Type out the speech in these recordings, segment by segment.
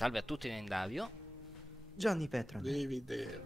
Salve a tutti in Davio Johnny Petron. David.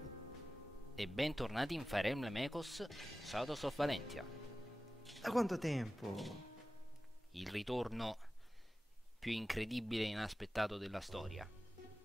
e bentornati in Fire Emblem Ecos Shadows of Valentia. Da quanto tempo? Il ritorno più incredibile e inaspettato della storia.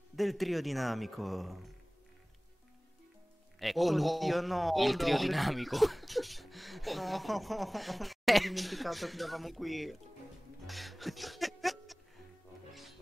Del trio dinamico. Ecco, Oh no. Oddio no. Oh il trio no. dinamico. No, ho dimenticato che eravamo qui.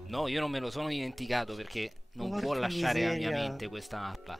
No, io non me lo sono dimenticato perché non Porca può lasciare la mia miseria. mente questa mappa.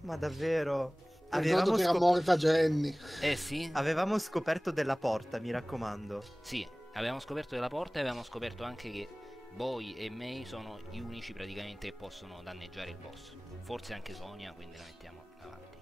Ma davvero? Avevamo, che era scop- morta Jenny. Eh sì? avevamo scoperto della porta, mi raccomando. Sì, avevamo scoperto della porta e avevamo scoperto anche che Boy e May sono gli unici praticamente che possono danneggiare il boss. Forse anche Sonia, quindi la mettiamo davanti.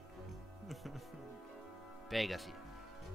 Pegasi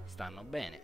stanno bene.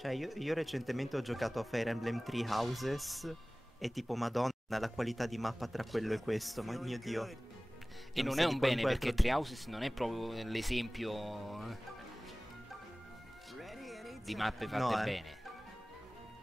Cioè, io, io recentemente ho giocato a Fire Emblem Three Houses e tipo, madonna, la qualità di mappa tra quello e questo, ma mio dio. E Non è un bene perché pro- Three Houses non è proprio l'esempio di mappe fatte No, eh. bene.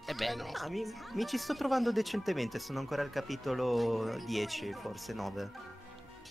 E beh, Eh no. Ah, mi, mi ci sto trovando decentemente, sono ancora al capitolo 10, forse 9.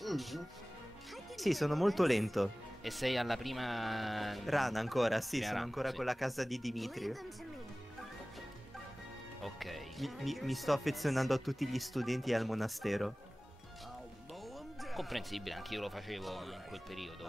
Mhm. Sì, sono molto lento. E sei alla prima Rana ancora, sì, Prima sono run, ancora sì. con la casa di Dimitri. Ok. Mi, mi- mi sto affezionando a tutti gli studenti e al monastero. Comprensibile, anch'io lo facevo in quel periodo.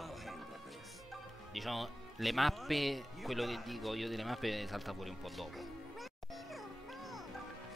Diciamo, le mappe, quello che dico io delle mappe salta fuori un po' dopo.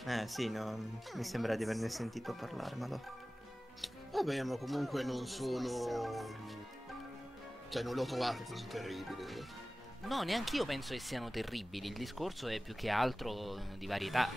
Eh sì, no, mi sembra di averne sentito parlare, ma no. Vabbè, ma comunque non sono... Cioè, non l'ho trovato così terribile. No, neanche io penso che siano terribili. Il discorso è più che altro di varietà.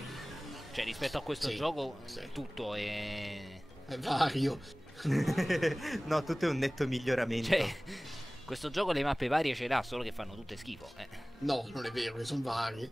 Cioè, rispetto a questo Sì, gioco, sì. tutto è. È vario. no, tutto è un netto miglioramento. Cioè, questo gioco le mappe varie ce l'ha, solo che fanno tutte schifo. Eh. No, non è vero, sono vari.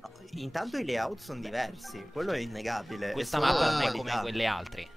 No, intanto i layout sono diversi, quello è innegabile. Questa mappa non è qualità. come quelle altre.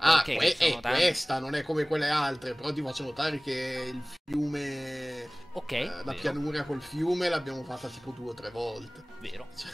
Ah, que- eh, tanti- questa non è come quelle altre, però ti faccio notare che il fiume... Ok, eh, la pianura col fiume l'abbiamo fatta tipo due o tre volte. vero. Cioè,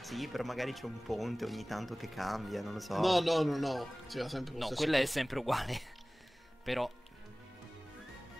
Sì, però magari c'è un ponte ogni tanto che cambia, non lo so. No, no, no, no, c'era sempre No, quella è sempre uguale. Però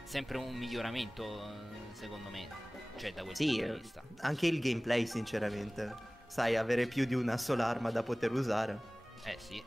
sempre un miglioramento, eh, secondo me. Cioè, da quel Sì, punto eh, di vista. anche il gameplay, sinceramente. Sai, avere più di una sola arma da poter usare. Eh sì.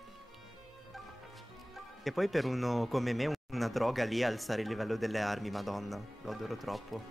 E poi per uno come me, una droga lì alzare il livello delle armi, madonna. Lo adoro troppo.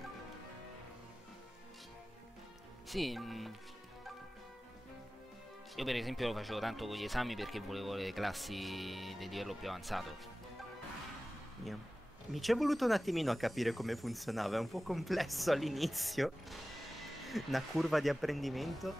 Sì. mm. Io per esempio lo facevo tanto con gli esami perché volevo le classi di livello più avanzato. Mio. Mi ci è voluto un attimino a capire come funzionava, è un po' complesso all'inizio. Una curva di apprendimento.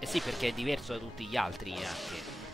Eh sì, perché è diverso da tutti gli altri anche.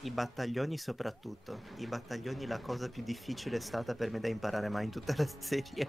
I, battaglioni soprattutto. I battaglioni la cosa più difficile è stata per me da imparare mai in tutta la serie.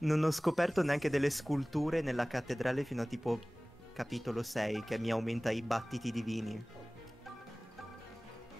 Non ho scoperto neanche delle sculture nella cattedrale fino a tipo capitolo 6 che mi aumenta i battiti divini.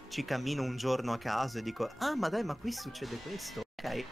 Ci cammino un giorno a caso e dico, ah ma dai ma qui succede questo, ok.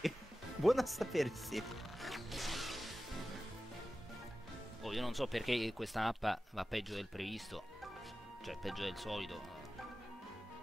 Buono a sapersi. Oh, io non so perché questa mappa va peggio del previsto. Cioè, peggio del solito.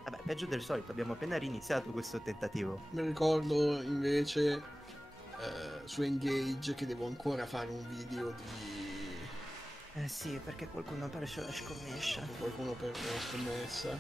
Vabbè, peggio del solito, abbiamo appena riniziato questo tentativo. Mi ricordo invece eh, su Engage che devo ancora fare un video di Eh sì, perché qualcuno ha perso la scommessa. qualcuno per una scommessa.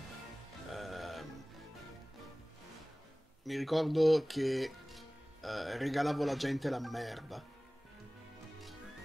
Ehm, mi ricordo che eh, regalavo alla gente la merda.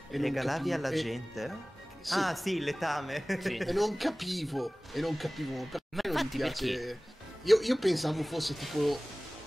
E Regalavi alla e- gente? Sì, Ah sì, letame. Sì. e non capivo, e non capivo ma perché Ma non mi infatti piace. Io, io pensavo fosse tipo.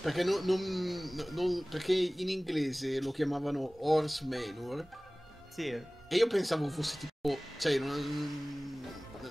Perché, non, non- non- perché in inglese lo chiamavano horse manure. sì. E io pensavo fosse tipo. Cioè, non,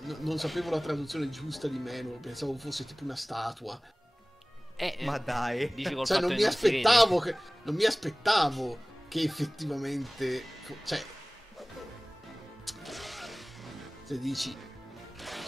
non- non sapevo la traduzione giusta di manure. Pensavo fosse tipo una statua. Eh, eh, Ma dai. Cioè, non mi aspettavo che. Non mi aspettavo che effettivamente. Cioè. Se dici.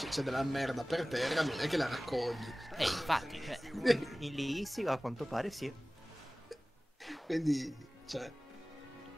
c'è- della merda per terra, non è che la raccogli. Eh, infatti, cioè, In sì, a quanto pare sì. Quindi, cioè.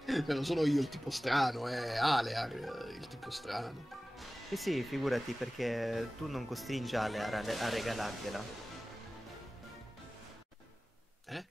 Cioè, non sono io il tipo strano, è Alear il tipo strano. Sì, sì, figurati perché tu non costringi Ale a, a regalargliela. Eh?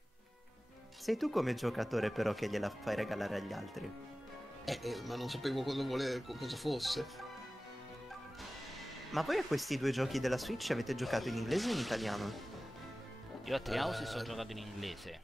Sei tu come giocatore però che gliela fai regalare agli altri. Eh, eh ma non sapevo cosa, vole... cosa fosse. Ma voi a questi due giochi della Switch avete giocato in inglese o in italiano? Io a Treehouses Eh, ho giocato in inglese.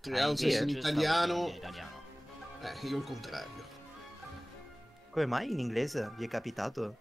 Tre A Houses in italiano. in italiano. Eh, io il contrario. Come mai in inglese? Vi è capitato?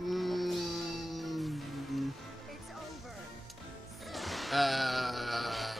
Mm, ehm,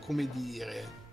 come dire.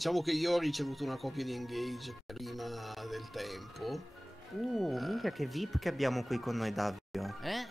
Diciamo che io ho ricevuto una copia di Engage prima del tempo. Uh, minchia che VIP che abbiamo qui con noi Davio. Eh?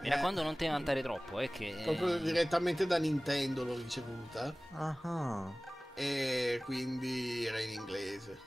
Mi Eh, raccomando non te vantare troppo, eh, che... Proprio direttamente da Nintendo l'ho ricevuta. Ah, E quindi era in inglese.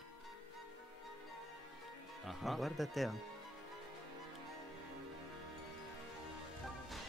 Ah, ma guarda te.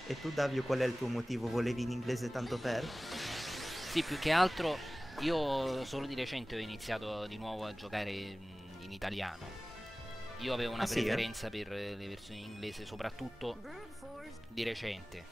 E tu Davio qual è il tuo motivo? Volevi in inglese tanto per? Sì, più che altro io solo di recente ho iniziato di nuovo a giocare in italiano. Io avevo una Ah, sì, eh? preferenza per le versioni in inglese, soprattutto di recente,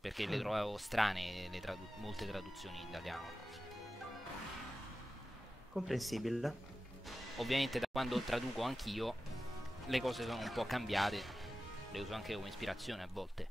perché le Mm. trovavo strane le tradu- molte traduzioni in italiano. Comprensibile. Ovviamente da quando traduco anch'io le cose sono un po' cambiate, le uso anche come ispirazione a volte.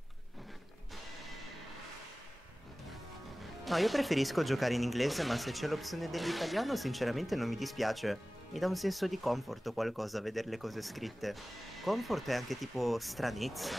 No, io preferisco giocare in inglese, ma se c'è l'opzione dell'italiano, sinceramente non mi dispiace. Mi dà un senso di comfort o qualcosa vedere le cose scritte. Comfort è anche tipo stranezza.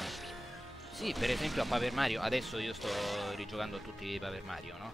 Sì, per esempio a Paper Mario, adesso io sto rigiocando a tutti i Paper Mario, no?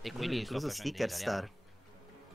E quelli Mm, li sto incluso in Sticker italiano. Star.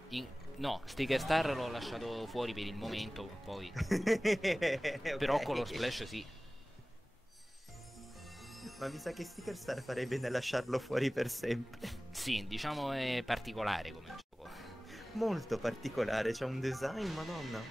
In- No, Sticker Star l'ho lasciato fuori per il momento, poi... Però Ok. Color Splash sì. Ma mi sa che Sticker Star farei bene lasciarlo fuori per sempre. Sì, diciamo è particolare come gioco. Molto particolare, c'ha un design, madonna.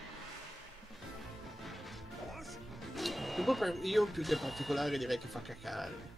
Io più che particolare direi che fa cacare.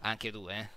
Anche tu, eh?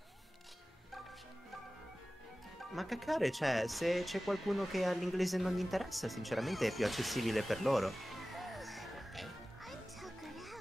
Ma cacare, cioè, se c'è qualcuno che all'inglese non gli interessa, sinceramente è più accessibile per loro.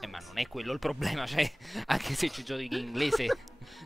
Eh, ma non è quello il problema, cioè, anche se ci giochi in inglese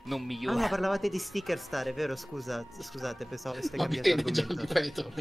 non Ah, migliora. ma parlavate di Sticker Star, è vero, scusa, scusate, pensavo aveste Va cambiato argomento.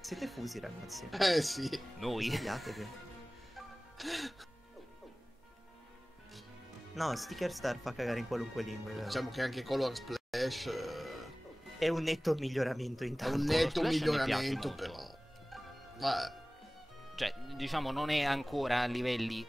Siete fusi, ragazzi. Eh sì. Noi? Svegliatevi. No, Sticker Star fa cagare in qualunque lingua. è. Diciamo che anche Color Splash eh, È un netto miglioramento è intanto. un Color netto miglioramento però. Ma Cioè, diciamo, non è ancora a livelli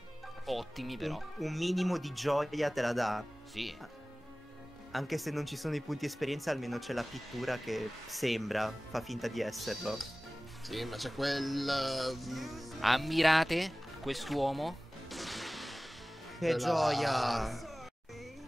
ottimi, però. Un, un minimo di gioia te la dà. Sì. Anche se non ci sono i punti esperienza, almeno c'è la pittura che sembra, fa finta di esserlo. sì, ma c'è quel mm, Ammirate quest'uomo. Che Quella- gioia!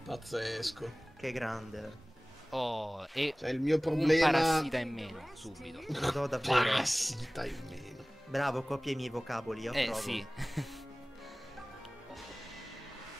pazzesco. Che grande. Oh, e Cioè il mio un problema parassita in meno, subito. Lo do davvero. parassita in meno. Bravo, copia i miei vocaboli, io Eh provo. sì.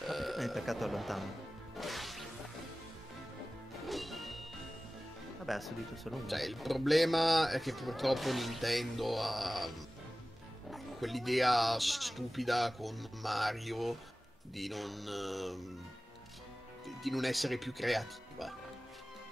Non è peccato allontano. Vabbè, ha subito solo uno. Cioè, il problema è che purtroppo Nintendo ha quell'idea stupida con Mario di non ehm, di- non essere più creativa.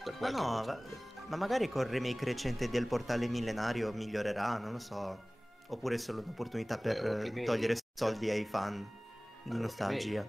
Per Ma no, ma magari col remake recente del portale millenario migliorerà, non lo so. Oppure è solo un'opportunità per Eh, eh, togliere soldi ai fan di Eh, un nostalgia.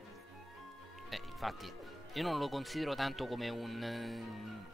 Eh, infatti, io non lo considero tanto come un. ehm,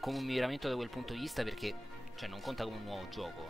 come un miglioramento da quel punto di vista perché. Cioè, non conta come un nuovo gioco.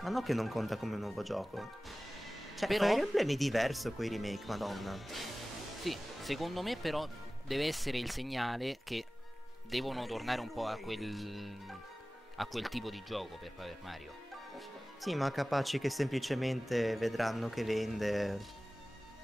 Ma no che non conta come un nuovo gioco. Cioè, Però- Fire Emblem è diverso coi remake, madonna. Sì, secondo me, però, deve essere il segnale che devono tornare un po' a quel. a quel tipo di gioco per Paper Mario. Sì, ma capaci che semplicemente vedranno che vende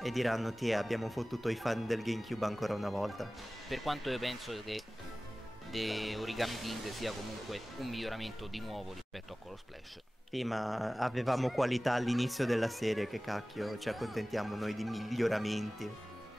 e diranno ti abbiamo fottuto i fan del GameCube ancora una volta. Per quanto io penso che The Origami King sia comunque un miglioramento di nuovo rispetto a Color Splash. Sì, ma avevamo qualità all'inizio della serie, che cacchio, ci accontentiamo noi di miglioramenti,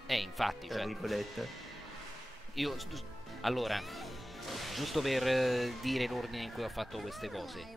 Eh, infatti, tra cioè, virgolette. io... Allora, giusto per eh, dire l'ordine in cui ho fatto queste cose.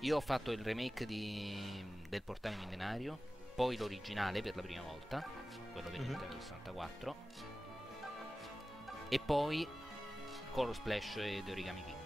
Io ho fatto il remake di, del portale millenario, poi l'originale per la prima volta, quello per Mhm. Nintendo 64, e poi Color Splash e The Origami King.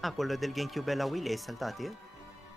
Ah, quello del GameCube e la Wii li hai saltati?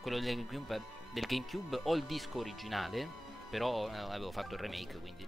Quello del GameCube, del GameCube ho il disco originale, però eh, avevo fatto il remake, quindi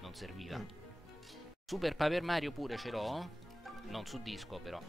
non serviva. Mm. Super Paper Mario pure ce l'ho, non su disco però,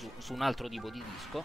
su, su un altro tipo di disco.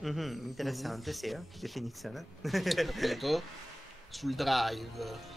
Mhm, interessante, sì, eh, definizione. capito? Sul drive.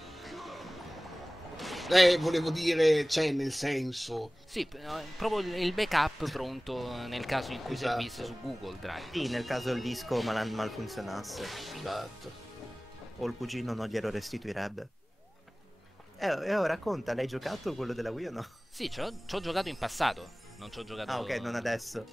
Eh, volevo dire, c'è nel senso. Sì, proprio il- backup pronto nel caso in cui Esatto. servisse su Google Drive. sì, nel caso il disco mal, malfunzionasse. Esatto. O il cugino non glielo restituirebbe. E eh, ora racconta, l'hai giocato quello della Wii o no? Sì, ci ho, ci ho giocato in passato, non ci ho giocato... Ah, ok, non adesso.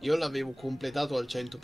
Io l'avevo completato al 100%.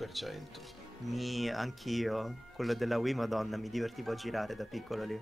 Mi, anch'io. Quello della Wii, madonna, mi divertivo a girare da piccolo lì.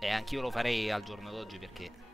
E anch'io lo farei al giorno d'oggi perché...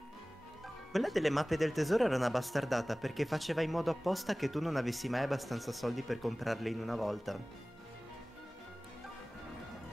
Quella delle mappe del tesoro era una bastardata perché faceva in modo apposta che tu non avessi mai abbastanza soldi per comprarle in una volta.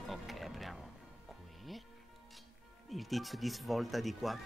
Ok, apriamo qui. Il tizio di svolta di qua.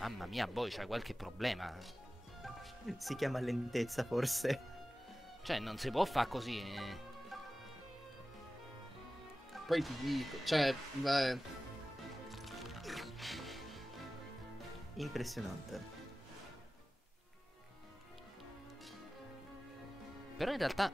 Mamma mia, boy, c'hai qualche problema. Si chiama lentezza forse. Cioè, non si può fare così. Poi ti dico, cioè, beh, Impressionante. Però in realtà,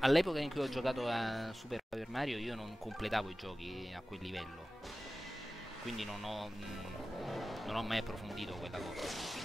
all'epoca in cui ho giocato a Super Paper Mario, io non completavo i giochi a quel livello. Quindi non ho, mm, non ho mai approfondito quella cosa.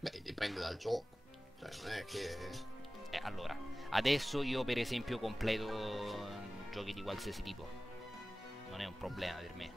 beh, dipende dal gioco. Cioè, non è che... Eh, allora, adesso io per esempio completo giochi di qualsiasi tipo. Non è un problema per me.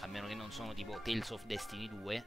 A meno che non sono tipo Tales of Destiny 2.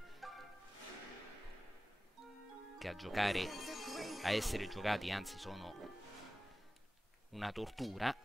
Che a giocare, a essere giocati, anzi sono una tortura.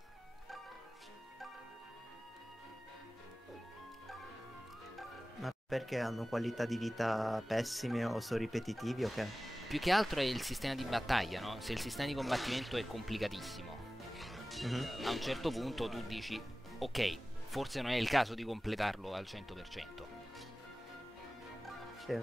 Ma perché hanno qualità di vita pessime o sono ripetitivi o che? Più che altro è il sistema di battaglia, no? Se il sistema di combattimento è complicatissimo, Mhm. a un certo punto tu dici, ok, forse non è il caso di completarlo al 100%. Sì.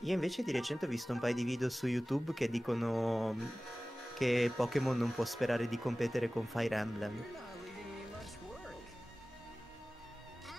Io invece di recente ho visto un paio di video su YouTube che dicono mm, che Pokémon non può sperare di competere con Fire Emblem.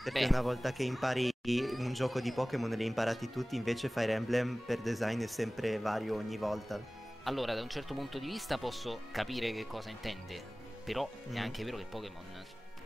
Perché Beh. una volta che impari un gioco di Pokémon li hai imparati tutti, invece Fire Emblem per design è sempre vario ogni volta. Allora, da un certo punto di vista posso capire che cosa intende, però è Mm. anche vero che Pokémon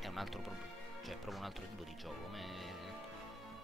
è un altro problema, cioè è proprio un altro tipo di gioco.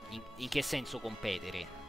In, in che senso competere?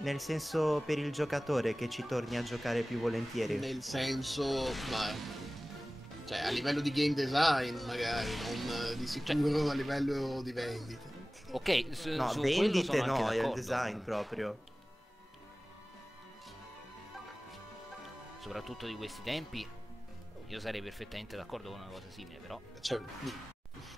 Nel senso per il giocatore che ci torni a giocare più volentieri. Nel senso, ma cioè a livello di game design magari, non di sicuro a livello di vendite. Ok, su, No, su vendite no, è il design proprio. Soprattutto di questi tempi, io sarei perfettamente d'accordo con una cosa simile, però C'è,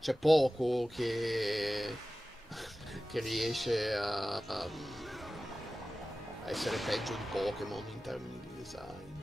c'è poco che, che riesce a- a essere peggio di Pokémon in termini di design.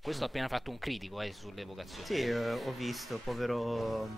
questo ho appena fatto un critico eh, sulle vocazioni. Sì, eh, ho visto, povero.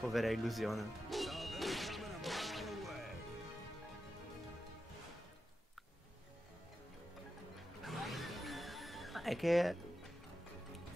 povera illusione. Ma è che.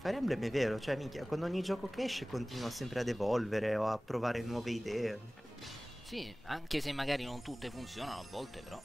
Fire Emblem è vero, cioè minchia, con ogni gioco che esce continua sempre ad evolvere o a provare nuove idee. Sì, anche se magari non tutte funzionano a volte, però.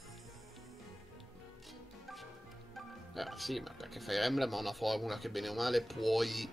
Eh, sì, ma perché Fire Emblem ha una formula che bene o male puoi,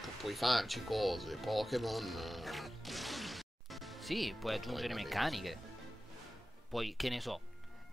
pu- puoi farci cose. Pokémon... eh, Sì, puoi aggiungere vabbè. meccaniche. Poi, che ne so,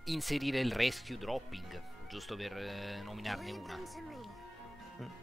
inserire il rescue dropping, giusto per eh, nominarne una. A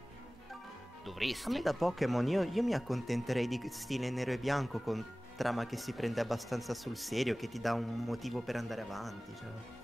Dovresti. me da Pokémon io, io mi accontenterei di stile nero e bianco con trama che si prende abbastanza sul serio, che ti dà un motivo per andare avanti. Cioè.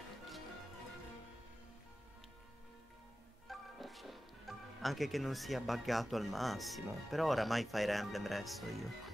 Anche che non sia buggato al massimo. Però oramai Fire Emblem resto io.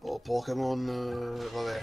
Oh, Pokémon, eh, vabbè.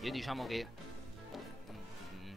Io diciamo che mm,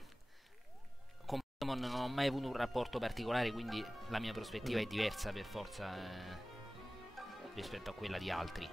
con Pokémon non ho mai avuto un rapporto particolare, quindi la mia prospettiva Mm. è diversa per forza eh, rispetto a quella di altri.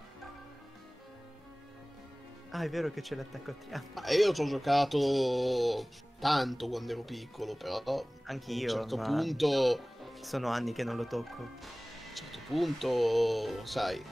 Ah, è vero che c'è l'attacco a triangolo. Ma io ci ho giocato tanto quando ero piccolo, però a un Anch'io, certo ma punto, sono anni che non lo tocco. a un certo punto, sai,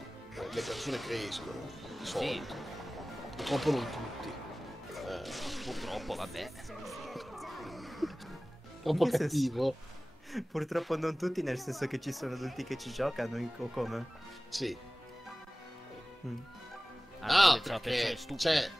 le persone crescono, di solito. Purtroppo non tutti. Eh, Purtroppo, vabbè. troppo che senso? cattivo. Purtroppo non tutti, nel senso che ci sono adulti che ci giocano, in- o come? Sì. Mm. Ah, perché cioè,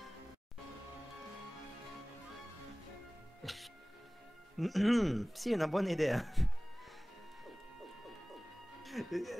sì, è una buona idea.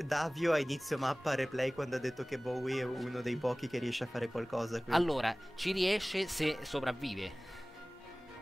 Davio a inizio mappa replay quando ha detto che Bowie è uno dei pochi che riesce a fare qualcosa qui. Allora, ci riesce se sopravvive.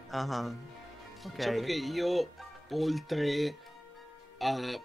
Ah, ok. diciamo che io, oltre a...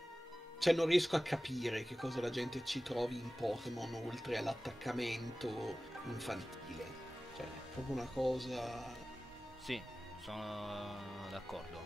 Cioè, non riesco a capire che cosa la gente ci trovi in Pokémon, oltre all'attaccamento infantile. Cioè, è proprio una cosa... Sì, sono d'accordo.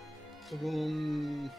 Proprio un...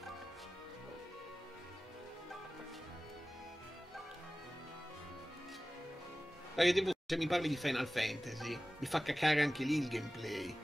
Perché tipo se mi parli di Final Fantasy, mi fa cacare anche lì il gameplay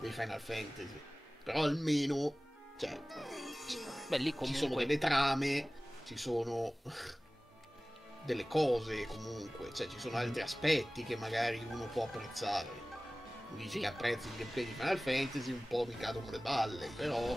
dei Final Fantasy. Però almeno, cioè, Beh, lì ci sono comunque... delle trame, ci sono delle cose comunque, cioè ci sono Mhm. altri aspetti che magari uno può apprezzare. Tu dici Sì. che apprezzi il gameplay di Final Fantasy, un po' mi cadono le balle, però...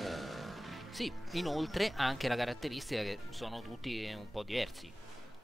eh, Sì, inoltre ha anche la caratteristica che sono tutti un po' diversi.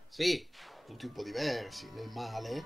Sì, tutti un po' diversi, nel male,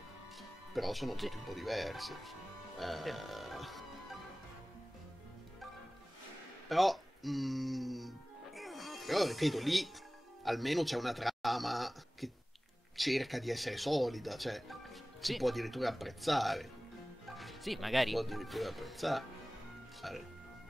però sono Sì. tutti un po' diversi. Eh, Però, mm, però, ripeto, lì almeno c'è una trama che cerca di essere solida, cioè si Sì. può addirittura apprezzare. Sì, Si magari può addirittura apprezzare.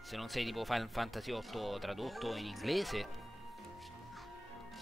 se non sei tipo Final Fantasy 8 tradotto in inglese,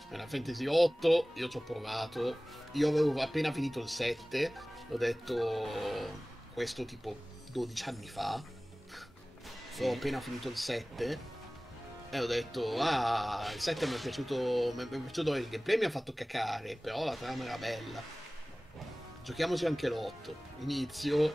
Final Fantasy 8 io ci ho provato io avevo appena finito il 7 l'ho detto questo tipo 12 anni fa Sì. ho appena finito il 7 e ho detto ah il 7 mi è piaciuto mi è piaciuto il gameplay mi ha fatto cacare però la trama era bella giochiamoci anche l'8 inizio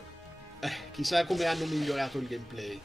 eh, chissà come hanno migliorato il gameplay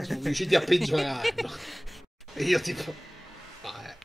sono riusciti a peggiorarlo e io tipo ah, eh.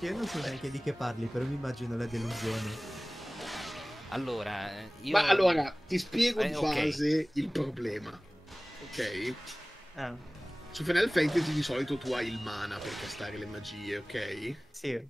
Io non so neanche di che parli, però mi immagino la delusione. allora io... Ma allora, ti spiego Eh, di ok. base il problema. Ok? Ah, Su Final Fantasy di solito tu hai il mana per castare le magie, ok? sì.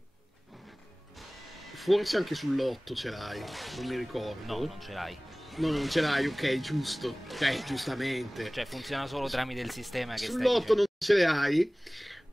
Forse anche sull'8 ce l'hai, non mi ricordo. No, non ce l'hai. No, non ce l'hai, ok, giusto. Eh, giustamente. Cioè funziona solo tramite il sistema che stai Sull'8 dicendo. non ce le hai,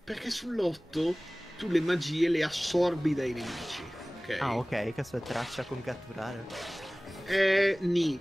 perché sull'8 tu le magie le assorbi dai nemici, ok? Ah, ok, che sua traccia con catturare. Eh, ni.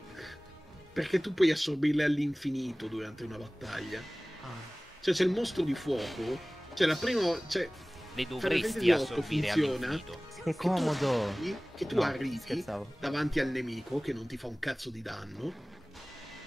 Perché tu puoi assorbirle all'infinito durante una battaglia. Ah, Cioè c'è il mostro di fuoco. Cioè la prima. Cioè, Le dovresti 8 assorbire funziona. che comodo. arrivi- che tu No, arrivi scherzavo. davanti al nemico che non ti fa un cazzo di danno.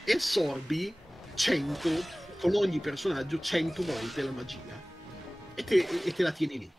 E assorbi 100 con ogni personaggio 100 volte la magia. E te, e te la tieni lì.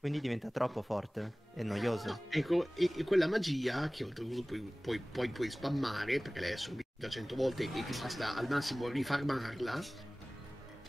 Quindi diventa troppo forte e noioso. Ecco, e, e quella magia che oltretutto poi, poi, poi puoi spammare perché l'hai assorbita 100 volte e ti basta al massimo rifarmarla,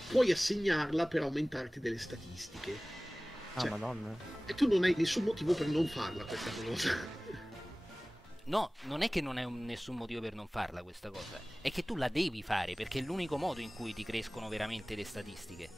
puoi assegnarla per aumentarti delle statistiche. Ah, Cioè- madonna. E tu non hai nessun motivo per non farla questa cosa. No, non è che non hai un- nessun motivo per non farla questa cosa. È che tu la devi fare perché è l'unico modo in cui ti crescono veramente le statistiche.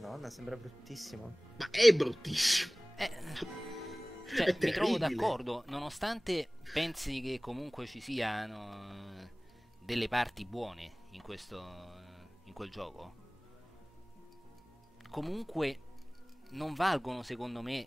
Madonna, sembra bruttissimo. Ma è bruttissimo. Eh, cioè, mi trovo d'accordo, nonostante pensi che comunque ci siano eh, delle parti buone in, questo, eh, in quel gioco, comunque non valgono secondo me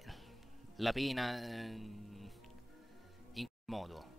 la pena eh, in quel modo.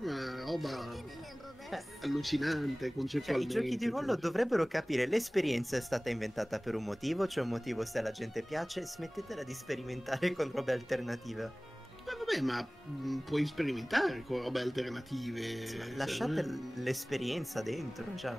Una roba Eh, allucinante Cioè, i concettualmente. giochi di ruolo dovrebbero capire l'esperienza è stata inventata per un motivo, c'è un motivo se alla gente piace, smettetela di sperimentare con robe alternative. Ma vabbè, ma mh, puoi sperimentare con robe alternative. Sì, cioè, lasciate non è- l'esperienza dentro, cioè.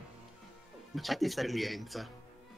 Ma c'è l'esperienza.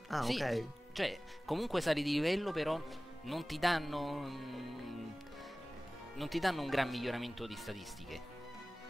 Ah, Sì. ok. Cioè, comunque sali di livello, però non ti danno. mm, Non ti danno un gran miglioramento di statistiche.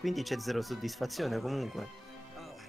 Quindi c'è zero soddisfazione comunque.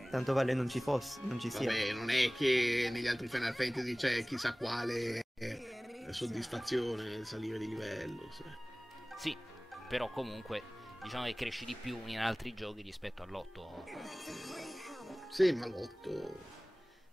Tanto vale non ci fosse, non ci sia. Vabbè, non è che negli altri Final Fantasy c'è chissà quale eh, soddisfazione salire di livello. sì. Sì, però comunque diciamo che cresci di più in altri giochi rispetto all'8. Sì, ma l'otto.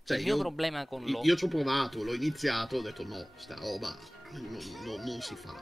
Cioè, Il mio io, problema con l'8 io ci ho provato, l'ho iniziato, ho detto no, sta roba non, non- non si fa.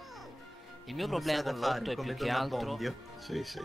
il mio Non problema con l'8 è più che altro. Sì, sì.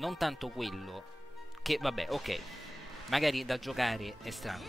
Non tanto quello che vabbè, ok, magari da giocare è strano.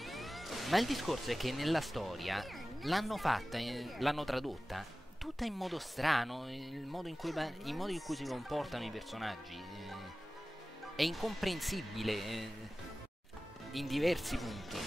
Ma il discorso è che nella storia l'hanno fatta, eh, l'hanno tradotta tutta in modo strano, il modo in cui, il modo in cui si comportano i personaggi eh, è incomprensibile eh, in diversi punti.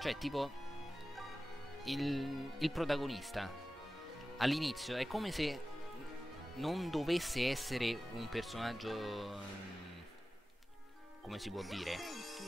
Cioè, tipo, il, il protagonista all'inizio è come se non dovesse essere un personaggio, mm, come si può dire,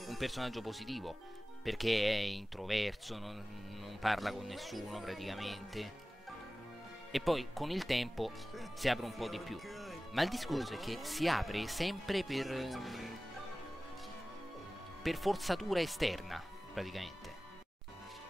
un personaggio positivo, perché è introverso, non, non parla con nessuno praticamente. E poi con il tempo si apre un po' di più. Ma il discorso è che si apre sempre per, mm, per forzatura esterna, praticamente.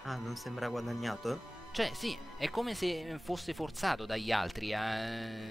Ah, non sembra guadagnato? Cioè, sì, è come se fosse forzato dagli altri a,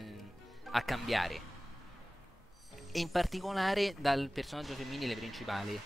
a cambiare. E in particolare dal personaggio femminile principale,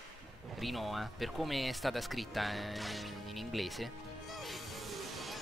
Rinoa, per come è stata scritta eh, in inglese.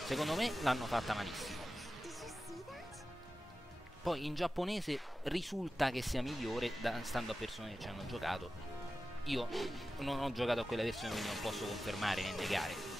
Secondo me l'hanno fatta malissimo. Poi in giapponese risulta che sia migliore da- stando a persone che ci hanno giocato. Io non ho giocato a quella versione quindi non posso confermare né negare.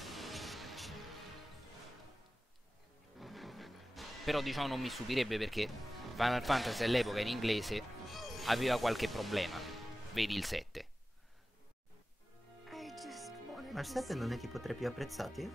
Però diciamo non mi stupirebbe perché Final Fantasy all'epoca in inglese aveva qualche problema. Vedi il 7. Ma il 7 non è tipo tra i più apprezzati?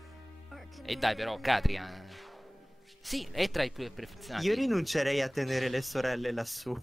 E dai però Catria... Sì, è tra i più apprezzati. Io rinuncerei a tenere le sorelle lassù.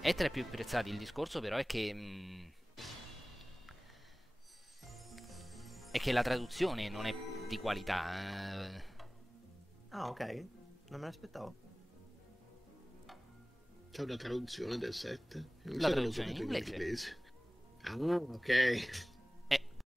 È tra i più apprezzati il discorso però è che... mh, è che la traduzione non è di qualità. eh. Ah, ok. Non me l'aspettavo. C'è una traduzione del 7. La traduzione in inglese. Ah, ok.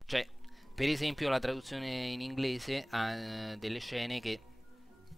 Cioè, per esempio la traduzione in inglese ha eh, delle scene che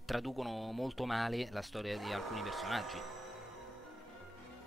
traducono molto male la storia di alcuni personaggi.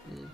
Mm.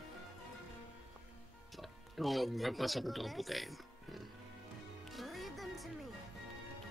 No, è passato troppo tempo.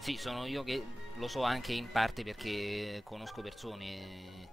Sì, sono io che lo so anche in parte perché conosco persone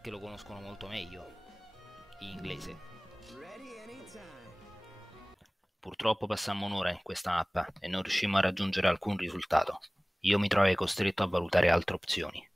che lo conoscono molto meglio in inglese. Purtroppo passammo un'ora in questa mappa e non riuscimmo a raggiungere alcun risultato. Io mi trovai costretto a valutare altre opzioni.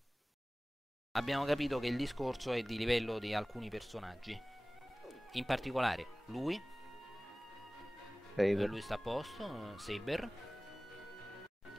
Abbiamo capito che il discorso è di livello di alcuni personaggi. In particolare lui, eh, lui sta a posto, Saber.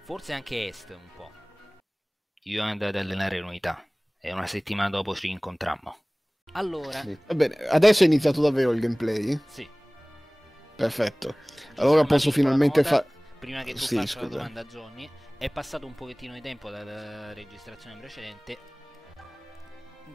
Forse anche Est un po'. Io andai ad allenare l'unità e una settimana dopo ci incontrammo. Allora, Sì. Va bene, adesso è iniziato davvero il gameplay? sì. Perfetto. Ci Allora posso finalmente fare... Prima che tu Sì, faccia la scusa. domanda a Johnny, è passato un pochettino di tempo dalla registrazione precedente.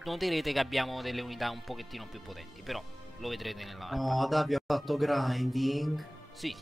Noterete che abbiamo delle unità un pochettino più potenti, però lo vedrete nella. No, Davide ha fatto grinding. Sì,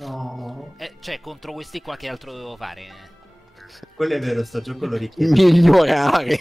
No. eh, cioè contro questi qua che altro devo fare? Quello è vero, sto gioco lo richiede. Migliorare.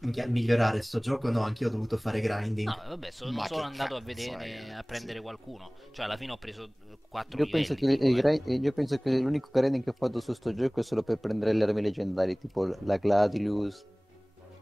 Migliorare sto gioco, no, anch'io ho dovuto fare grinding. No, vabbè, sono, Ma sono andato a vedere, è, a prendere qualcuno. Cioè, alla fine ho preso 4 Io livelli. penso, che, eh. io penso che l'unico grinding che ho fatto su sto gioco è solo per prendere le armi leggendarie, tipo la Gladius,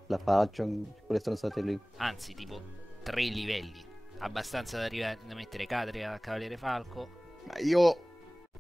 la Falchion, quelle sono state lì. Anzi, tipo 3 livelli. Abbastanza da, arrivare, da mettere cadre a Cavaliere Falco. Ma io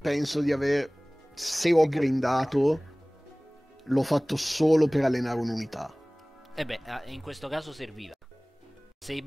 penso di aver. Se ho grindato, l'ho fatto solo per allenare un'unità. E beh, ah, in questo caso serviva.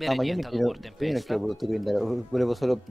Ah, è ma io diventato neanche, corto in io pesta ho voluto grindare, volevo solo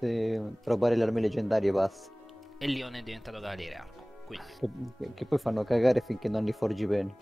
eh, trovare le armi leggendarie e basta. e Leon è diventato Cavaliere Arco. Quindi, Che, che poi fanno cagare finché non li forgi bene.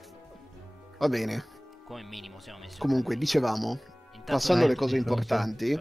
Va bene. come minimo siamo messi Comunque, bene. dicevamo, passando alle cose pronto. importanti,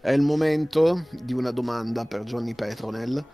è il momento di una domanda per Johnny Petronel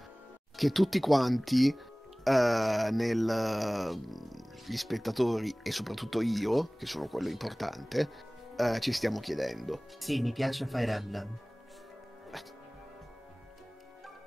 che tutti quanti eh, nel gli spettatori e soprattutto io, che sono quello importante, eh, ci stiamo chiedendo. Sì, mi piace Fire Emblem.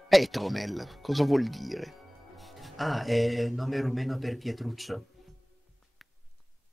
Petronel, cosa vuol dire? Ah, è nome rumeno per Pietruccio.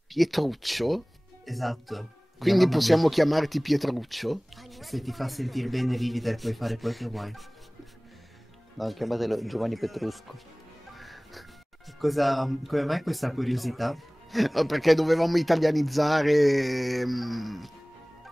Pietruccio? Esatto. Mia Quindi possiamo chiamarti Pietruccio? Se ti fa sentire bene, Vivider, puoi fare quel che vuoi. No, chiamatelo Giovanni Petrusco. Cosa... Come mai questa curiosità? No, Perché dovevamo italianizzare mm,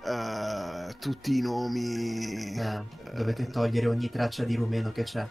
eh, tutti i nomi. Eh, dovete togliere ogni traccia di rumeno che c'è.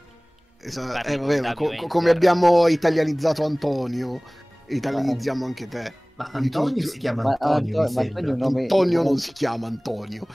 Esa- Parli eh, vabbè, co- come abbiamo italianizzato Antonio, italianizziamo anche te. Ma Antonio tu- si chiama Ma, Antonio, Anto- ma. Antonio nome... Antonio non si chiama Antonio.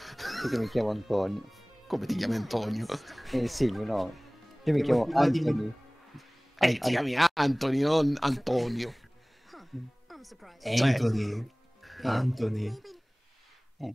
Che mi chiamo Antonio. Come ti chiami Antonio? Eh sì, no. Io mi chiamo Anthony. Eh, ti chiami Anthony, non Antonio. Anthony. Anthony. Eh,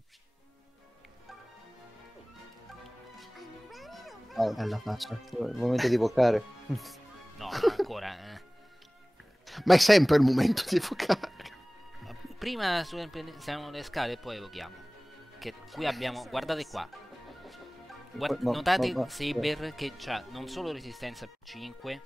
Alla faccia. il momento di vocare. No, no, ancora. eh. Ma è sempre il momento di evocare. Prima siamo le scale e poi evochiamo. Che qui abbiamo. Guardate qua. Guard- Ma- notate ma- ma- Saber che ha non solo resistenza 5,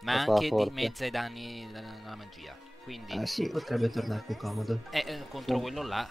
ma anche dimezza i danni della, magia. Quindi Ah, Sì, potrebbe tornare più comodo. eh, eh, contro quello là,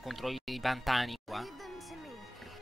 contro i, pantani qua.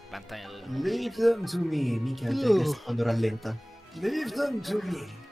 Pantani dove Leave them to me. Minchia, Uh. uh. quando rallenta. Leave them to me.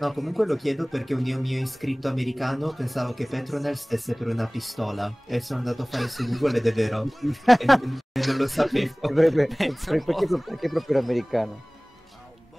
No, comunque lo chiedo perché un mio iscritto americano pensavo che Petronel stesse per una pistola e sono andato a fare su Google ed è vero. e, non- e non lo sapevo. Un perché, perché proprio l'americano?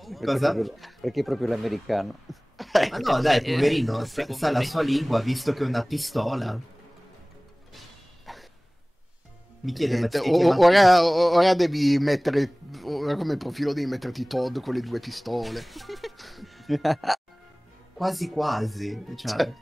Perché Cosa? proprio- Perché proprio l'americano? Ma no, dai, Eh, poverino, sa, secondo sa la sua lingua visto che è una pistola. Mi chiede, ma Niente, chiamato- ora, ora devi mettere. Ora come profilo devi metterti Todd con le due pistole. Quasi quasi. Cioè, Cioè.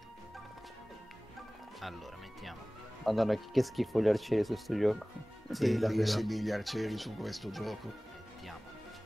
Allora, mettiamo. Madonna, che, schifo gli arcieri su sto gioco. sì. Bellissimi gli arcieri su questo gioco. mettiamo.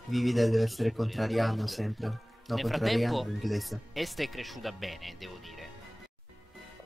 Vivide deve essere contrariano sempre. No, Nel contrariano frattempo- in inglese. Esta è cresciuta bene, devo dire.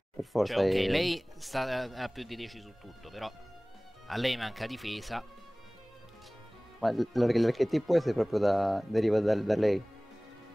Per forza Cioè, ok, è... lei sta a più di 10 su tutto, però a lei manca difesa. Ma l'archetipo è proprio da... deriva da, da lei.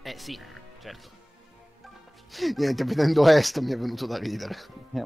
Eh sì, certo. Niente, vedendo Est mi è venuto da ridere.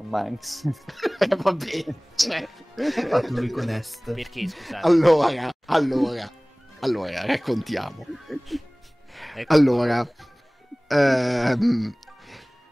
Manx. Eh, Va bene. Cioè, Che ha fatto lui con Est? Perché, scusate? allora, allora, allora, raccontiamo. Ecco, Allora, ehm,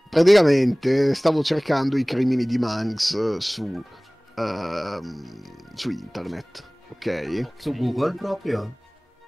praticamente stavo cercando i crimini di Manx eh, su, ehm, su internet, ok? Su Google proprio?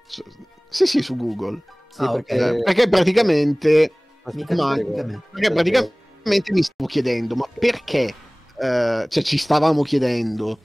Su- sì, sì, su Google. Sì, Ah, perché... Eh, perché praticamente, Me. perché praticamente mi stavo chiedendo, ma perché, eh, cioè ci stavamo chiedendo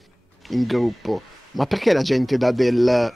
in gruppo, ma perché la gente dà del...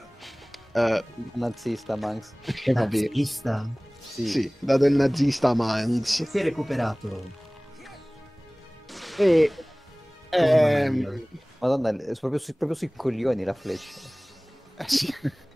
eh, Nazista Manx. vabbè, Nazista. Sì. sì, dà del nazista Manx. Si è recuperato. E... Ehm, meglio. Madonna, è proprio, sui- proprio sui coglioni la fleccia. eh, sì.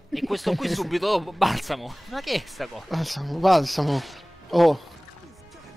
E questo qui subito dopo balsamo. Ma che è sta cosa? Balsamo, balsamo. Oh.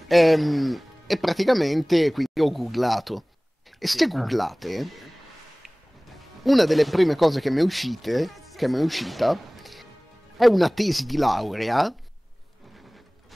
Ehm, e praticamente quindi ho googlato. E se googlate, una delle prime cose che mi è uscite, che mi è uscita, è una tesi di laurea,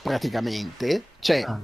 praticamente, cioè Ah,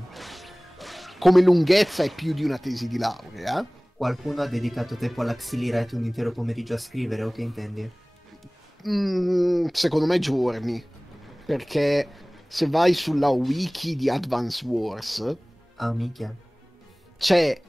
come lunghezza è più di una tesi di laurea. Qualcuno ha dedicato tempo all'Axilirete un intero pomeriggio a scrivere, o che intendi? Mm, secondo me giorni. Perché se vai sulla wiki di Advance Wars, Ah, minchia. c'è,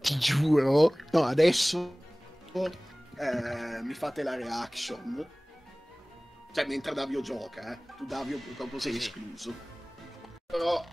ti giuro, no, adesso eh, mi fate la reaction. Cioè, mentre Davio gioca, eh. Tu Davio purtroppo sei escluso. Però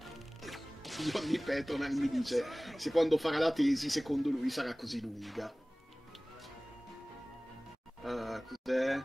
Johnny Petronel mi dice se quando farà la tesi, secondo lui sarà così lunga. Eh, cos'è?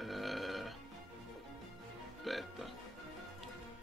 Eh, aspetta.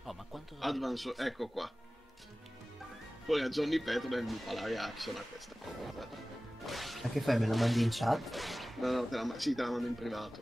Oh, ma quanto... Advance, ecco qua. Poi a Johnny Petronel mi fa la reaction a questa cosa. Ma che fai, me la mandi in chat? No, no, te la, ma- sì, te la mando in privato.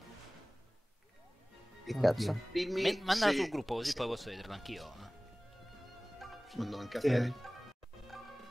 Che Oddio. cazzo? Dimmi Me- mandala se- sul gruppo così se- poi posso vederla anch'io. eh. Mando anche a Sì. te.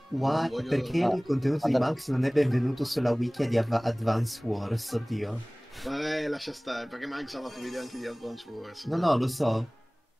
What? voglio- Perché Ah, il contenuto di allora- Max non è benvenuto sulla wiki di Av- Advance Wars, oddio. Vabbè, lascia stare, perché Max ha fatto vedere anche di Advance Wars. No, no, lo so.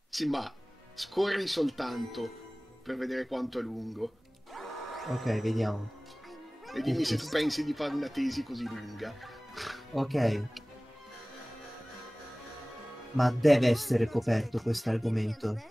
Sì, ma scorri soltanto per vedere quanto è lungo. Ok, vediamo. E dimmi se tu pensi di fare una tesi così lunga. Ok. Ma deve essere coperto questo argomento.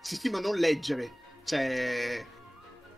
Sì, sì, ma non leggere. Cioè,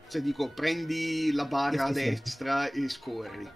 cioè dico, prendi la barra a destra e scorri.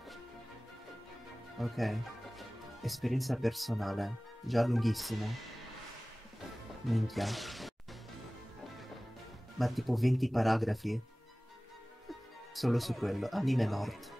Ok. Esperienza personale. Già lunghissimo. Minchia. Ma tipo 20 paragrafi. Solo su quello. Anime Nord.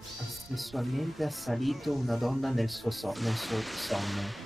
Sessualmente assalito una donna nel suo, so- nel suo sonno.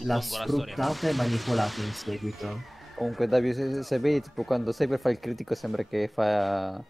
L'ha sfruttata e manipolata in seguito. Comunque Davide, se, se vedi tipo quando sei per fare il critico sembra che fa...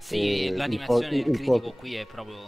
Sì, eh, l'animazione del critico qui è proprio...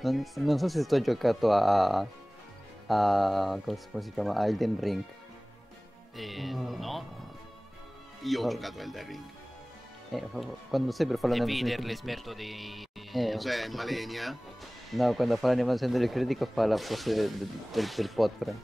Non, non so se tu hai giocato a... a come si- come si chiama? A Elden Ring. eh, Oh. no? Io ho Oh. giocato a Elden Ring. Eh, quando sei per fare l'animazione Vader, del critico- l'esperto dei... Eh, Cos'è, Malenia? No, quando fa l'animazione del critico fa la pose del, del, del potfre.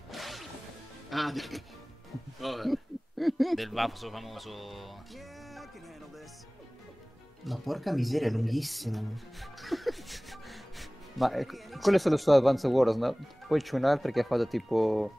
Ah, di- Vabbè. del vaso famoso... Ma porca miseria, è lunghissimo. Ma eh, quello è solo su Advance Wars, no? Poi c'è un altro che ha fatto tipo...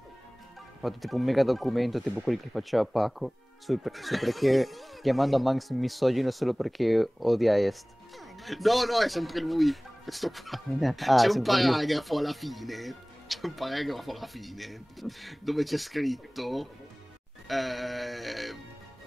Ha fatto tipo un mega documento, tipo quelli che faceva Paco, su, su perché chiamando Manx misogino solo perché odia Est. No, no, è sempre lui. Questo qua. Ah, c'è un sempre lui. paragrafo alla fine. C'è un paragrafo alla fine dove c'è scritto eh,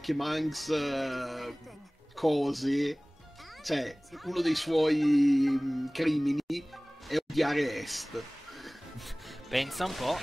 che Manx eh, cose, cioè uno dei suoi mm, crimini è odiare Est. Pensa un po'.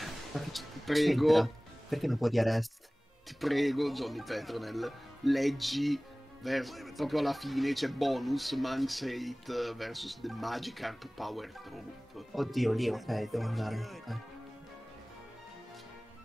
Ti prego, c'entra? Perché non può dire est? ti prego, Johnny Petronel, leggi ver- proprio alla fine c'è bonus Manx Hate versus The Magikarp Power Troop. Oddio, lì, ok, devo andare. ok.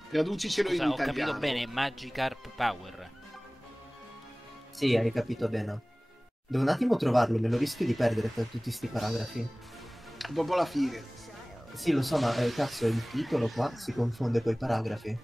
Traducicelo in Scusa, ho italiano. capito bene, Magikarp Power. Sì, hai capito bene. Devo un attimo trovarlo, me lo rischio di perdere tra tutti sti paragrafi. Proprio alla fine. Sì, lo so, ma eh, cazzo, il titolo qua si confonde coi paragrafi.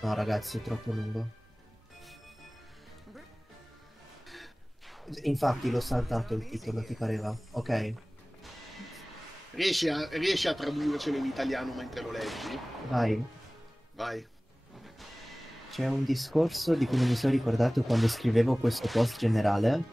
No, ragazzi, è troppo lungo. Infatti l'ho saltato il titolo, ti pareva? Ok, Riesci a, riesci a tradurcelo in italiano mentre lo leggi? vai. Vai. C'è un discorso di cui non mi sono ricordato quando scrivevo questo post generale,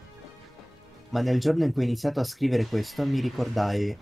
ma nel giorno in cui ho iniziato a scrivere questo mi ricordai.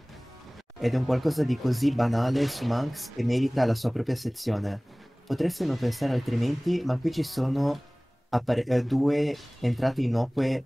Ed è un qualcosa di così banale su Manx che merita la sua propria sezione. Potreste non pensare altrimenti, ma qui ci sono appare- eh, due entrate innocue,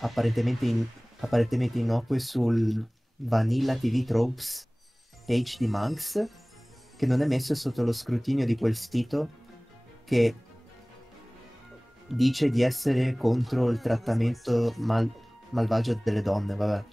apparentemente, in- apparentemente innocue sul Vanilla TV Tropes page di Manx, che non è messo sotto lo scrutinio di quel sito che dice di essere contro il trattamento mal- malvagio delle donne, vabbè.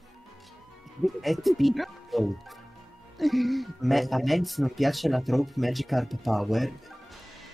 P- trope. Me- a Menz non piace la trope Magikarp Power.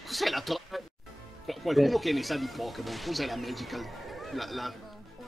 Cos'è la tro... Qualcuno che ne sa di Pokémon, cos'è la Magical... La, la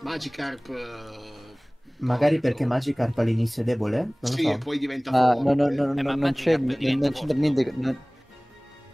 Magikarp... eh, Magari perché Magikarp all'inizio è debole? Non lo Sì, so. e poi diventa Ah, forte. no, no, no, Eh, no, ma non c'è, non, c'entra niente. non-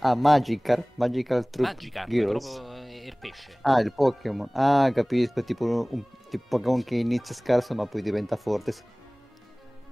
Ah, Magikarp, Magical Troop Magikarp, proprio il pesce. Ah, il Pokémon. Ah, capisco, tipo un, un tipo Pokémon che inizia scarso ma poi diventa forte.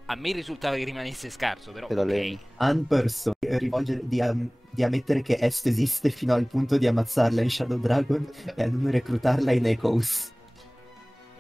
A me risultava che rimanesse scarso, però Te lo ok. alleni. Un person rivolge di, am- di ammettere che Est esiste fino al punto di ammazzarla in Shadow Dragon e a non reclutarla in Echoes.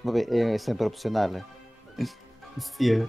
Vabbè, è sempre opzionale. Sì. eh.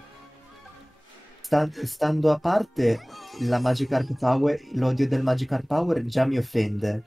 Sta- stando a parte la Magikarp Power, l'odio del Magikarp Power già mi offende.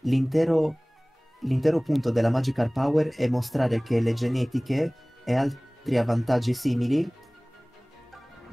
L'intero, l'intero punto della Magikarp Power è mostrare che le genetiche e altri avvantaggi simili.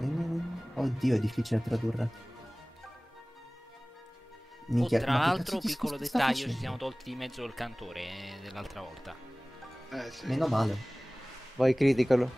Mm, Oddio, è difficile tradurre. Oh, Minchia, tra ma che l'altro, piccolo dettaglio, ci siamo tolti di mezzo il cantore eh, dell'altra volta. Eh, sì. Meno male. Vai, criticalo.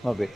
Vabbè.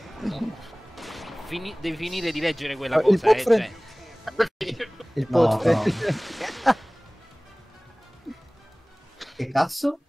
Fini- devi finire di leggere quella Ah, il cosa, eh, cioè, Il No, Podfriend. Che cazzo?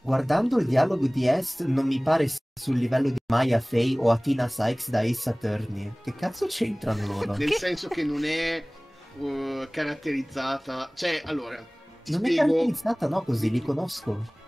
Guardando il dialogo di Est non mi pare sia sul livello di Maya Fey o Athena Sykes da Ace Attorney. Che cazzo c'entrano loro? Nel senso che non è uh, caratterizzata. Cioè, allora, ti Non è spiego. caratterizzata, no, così li conosco.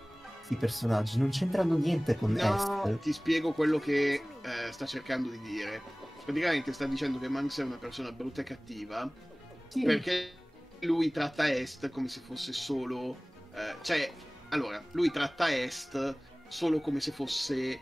Questi personaggi non c'entrano niente con No, Est. ti spiego quello che eh, sta cercando di dire. Praticamente sta dicendo che Manx è una persona brutta e cattiva Sì, perché lui tratta Est come se fosse solo. eh, cioè, allora, lui tratta Est solo come se fosse eh,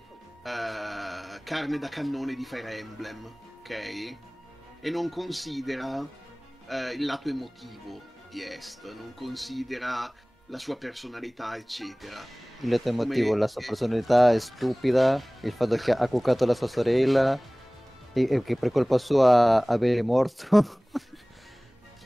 carne da cannone di Fire Emblem, ok? E non considera eh, il lato emotivo di Est, non considera la sua personalità, eccetera. Il lato emotivo, Come- la sua personalità è stupida, il fatto che ha cuccato la sua sorella e, e che per colpa sua Abele è morto.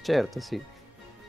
certo, sì.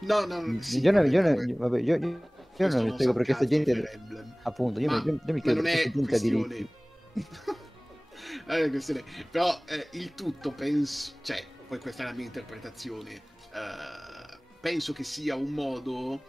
No, no, sì, io, non- io non- vabbè, vabbè, io- io- io non mi spiego perché questa gente... Appunto, io, Ma- io- io mi chiedo non perché è questa gente ha questione. diritti. Però eh, il tutto penso, cioè, poi questa è la mia interpretazione. eh, penso che sia un modo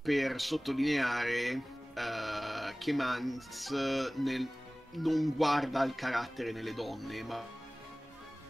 per sottolineare eh, che Mans nel- non guarda il carattere nelle donne, ma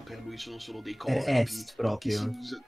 per lui sono solo dei corpi. per Est proprio. si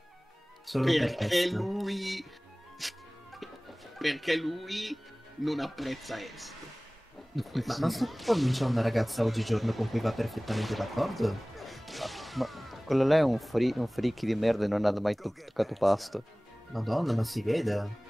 Solo per perché Est. lui perché lui non apprezza Est. Ma non so quando c'è una ragazza oggigiorno con cui va perfettamente d'accordo? Ma quello là è un, fri- un fricchi di merda e non ha mai to- toccato pasto. Madonna, ma si vede.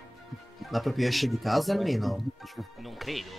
Ma proprio esce di casa almeno? non credo.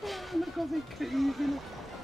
È una cosa incredibile.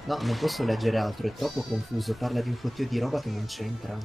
No, non posso leggere altro, è troppo confuso. Parla di un fottio di roba che non c'entra.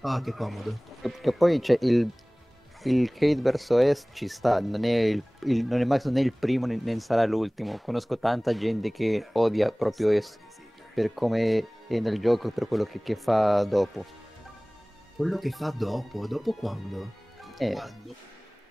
Ah, che comodo. Che, che poi c'è il, il hate verso Est ci sta, non è, il, il- non è non è il primo né, né sarà l'ultimo. Conosco tanta gente che odia proprio Est per come è nel gioco e per quello che, che fa dopo. Quello che fa dopo, dopo quando? Eh, Quando?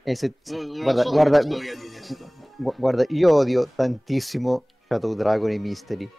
e se, Non- guarda, so guarda, la storia di Est. gu- guarda, io odio tantissimo Shadow Dragon e Mystery.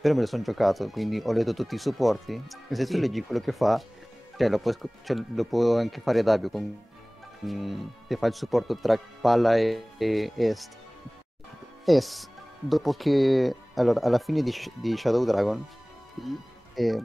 Però me lo sono giocato, quindi ho letto tutti i supporti. E se tu Sì. leggi quello che fa, cioè lo puoi, cioè, lo può anche fare Dabio con mm, che fa il supporto tra palla e, e est. Es, dopo che allora alla fine di, di Shadow Dragon, Mm? eh,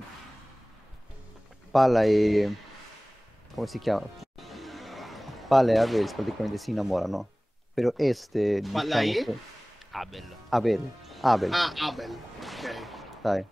palla e come si chiama? Palla e Abel praticamente si innamorano. Però Est, eh, Palla diciamo e? Abel. Abel, Abel, Ah, Abel. Ok. dai.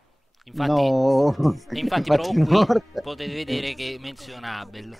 Infatti, no. e infatti proprio qui morte. potete vedere che menziona Abel.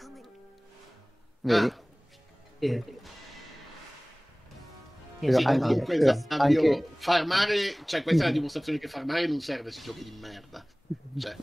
Vedi? Ah. Eh. Però Sì, anche- comunque però anche- farmare, cioè questa è la dimostrazione che farmare non serve se giochi di merda. Cioè,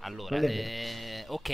Allora, eh, ok.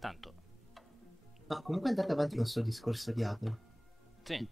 Tanto, No, comunque andate avanti con il suo discorso di Abel. sì.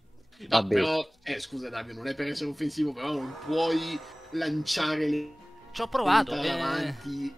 no, Vabbè. però, eh, scusa Davio, non è per essere offensivo, però non puoi lanciare le Ci ho provato. eh, avanti.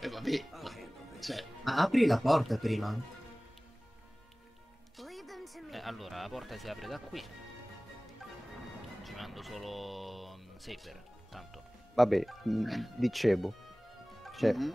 E vabbè, ma, cioè, Ma apri la porta prima. eh, allora, la porta si apre da qui. Ci mando solo mm, Saber, tanto. Vabbè, mm, dicevo. Cioè, mhm.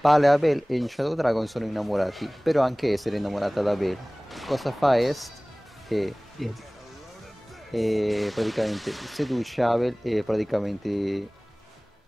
Pale, Abel e Shadow Dragon sono innamorati, però anche Est è innamorata da Abel. Cosa fa Est? Che e praticamente seduce Abel e praticamente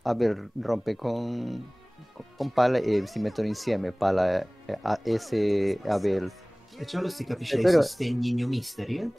Abel rompe con, con Pala e si mettono insieme Pala e, e, a- Est e Abel. E ciò lo si capisce Eh, ai però- sostegni New Mystery? eh?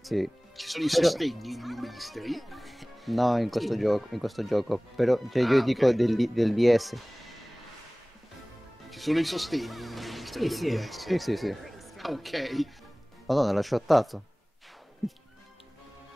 Sì. Ci sono i Però- sostegni in New Mystery. No, in questo Sì. gioco, in questo gioco. Però cioè, Ah, io dico ok. del, del DS. Ci sono i sostegni. Sì, sì. DS. Sì, sì, sì. Ah, ok. Madonna, l'ho shottato.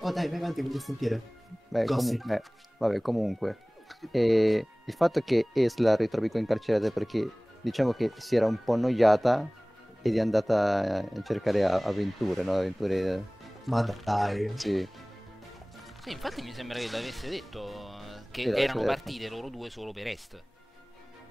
Oh dai, vai avanti, voglio sentire. Beh, comu- eh, vabbè, comunque. E il fatto che Es la ritrovi qua incarcerata perché diciamo che si era un po' annoiata ed è andata a cercare avventure, no? Avventure, Ma dai. sì. Sì, infatti mi sembra che l'avesse detto che Sì, erano detto. partite loro due solo per Est.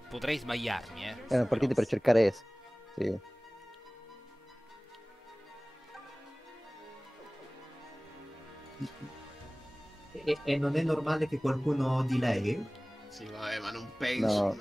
Potrei sbagliarmi, eh. Erano partite per cercare Es. Sì. E, e non è normale che qualcuno odi lei? Sì, vabbè, ma non penso. No.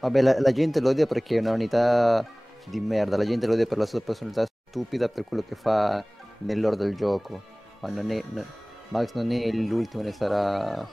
Vabbè, la, la gente lo odia perché è una unità di merda. La gente lo odia per la sua personalità stupida, per quello che fa nell'ore del gioco. Ma non è, no- Max non è l'ultimo, ne sarà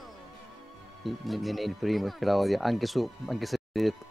ne- ne- il primo che la odia. Anche, su, anche, se,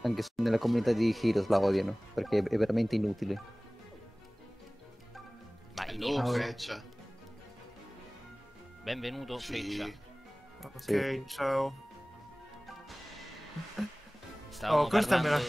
anche se nella comunità di Heroes la odiano, perché è, è veramente inutile. Ma in Ciao. Freccia. benvenuto Freccia. Sì. Ok, Sì. ciao. Stavamo Oh, questa me la-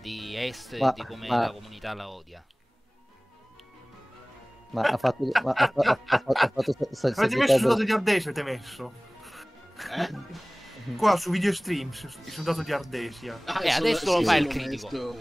di Est Ma- e di come ma- la comunità la odia. Ma ha fatto, ma ha, ha, fa- ha fatto sa- sa- Avete messo il soldato di Ardesia, avete messo. Eh? Qua su video stream, il soldato di Ardesia. Ah, Eh, sono- adesso lo sì, fa il critico. messo-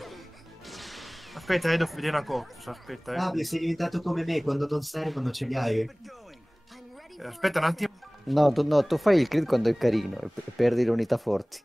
Aspetta, eh, devo vedere una cosa. Aspetta, eh. Fabio, sei diventato come me, quando non servono ce li hai. Eh, Aspetta un attimo. No, tu, no, tu fai il crit quando è carino e, e perdi le unità forti.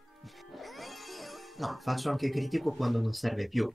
No, faccio anche critico quando non serve più.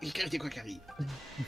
Il critico è carino.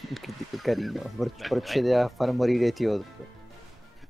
Il critico è carino. Pro- Beh, procede a far morire Teodoro.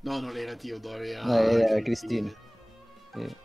No, non era Teodoro, era, No, era. Cristine. Sì.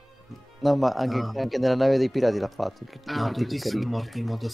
No, ma anche, Ah. anche nella nave dei pirati l'ha fatto. Il, Ah, il No, critico tutti sono carino. morti in modo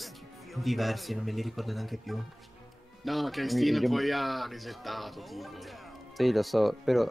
diversi, non me li ricordo neanche più. No, Cristine Io- poi ha resettato, tipo. Sì, lo so, però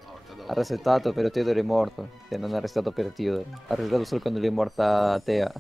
ha resettato, però Teodoro è morto. E non ha restato per Teodoro. Ha resettato solo quando gli è morta Tea.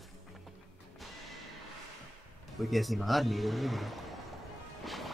Puoi biasimarli?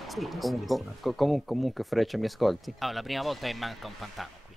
Sì, posso Comun- biasimarli. co- comun- comunque, Freccia, mi ascolti? Ah, la prima volta che manca un pantano qui.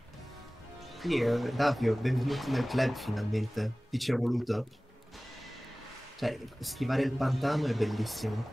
Sì, eh, Davio, benvenuto nel club finalmente. Ti ci è voluto? Cioè, schivare il pantano è bellissimo.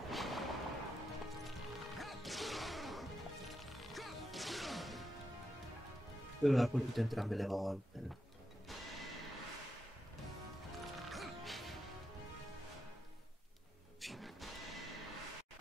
Quello l'ha colpito entrambe le volte.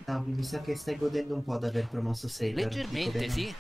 Davio, mi sa che stai godendo un po' ad aver promosso Saber. Leggermente, sì.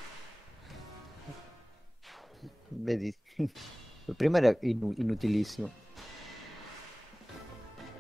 Vedi? Prima era inu- inutilissimo.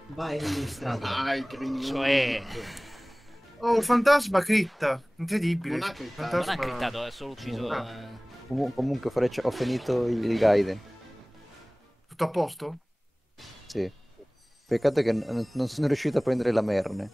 Vai in strada. Crigno. Cioè- Oh, fantasma critta. Incredibile. Non ha crittato. Non Fantasma- ha critato, ha solo ucciso... Ah. eh, Comu- comunque, Freccia, ho finito il, il Gaiden. Tutto a posto? Sì. Peccato che non sono riuscito a prendere la Merne.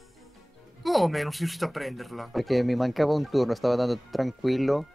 Come non sei riuscito a prenderla? Perché mi mancava un turno, stavo andando tranquillo.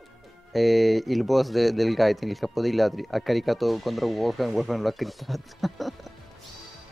E il boss de- del Gaiden, il capo dei ladri, ha caricato contro Wolfgang. Wolfgang l'ha critato.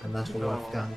Mannaggia No. Wolfgang.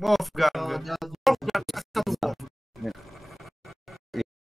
Wolfgang. No. Wolfgang è stato Wolfgang.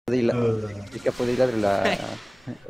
Dei la- Eh. il capo dei ladri l'ha.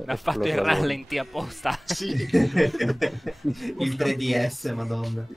Ha fatto il rallenti apposta. Sì. il 3DS, madonna.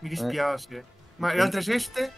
Mi dispiace. Ma le altre seste?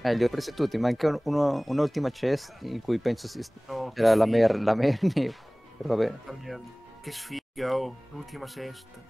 Eh, li ho presi tutti. Manca un'ultima chest in cui penso si No. che era la, mer- la vabbè. la merda. Che sfiga, oh. L'ultima sesta.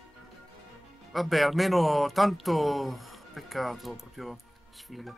Vabbè, almeno tanto peccato, proprio sfiga.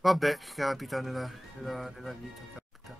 Vabbè, capita nella, nella, nella vita, capita.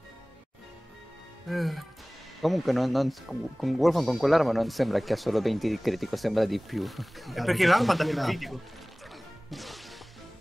Eh, Comunque non, non- con Wolfgang con quell'arma non sembra che ha solo 20 di critico, sembra di più. è perché l'arma dà più critico.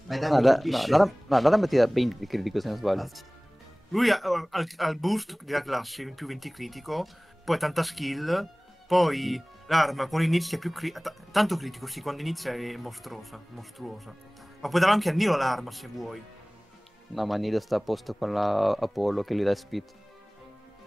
Vai No, colpisci. no, l'arma no, l'arma ti dà 20 di critico se non sbaglio. Ah, Lui ha, ha- ha il boost della classe in più 20 critico, poi tanta skill, poi L'arma quando inizia è più cri- t- tanto critico, sì, quando inizia è mostruosa, mostruosa. Ma puoi dare anche a Nilo l'arma se vuoi. No, ma Nido sta a posto con la Apollo che gli dà speed.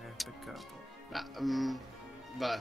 Eh, peccato. Ma, mm, vabbè.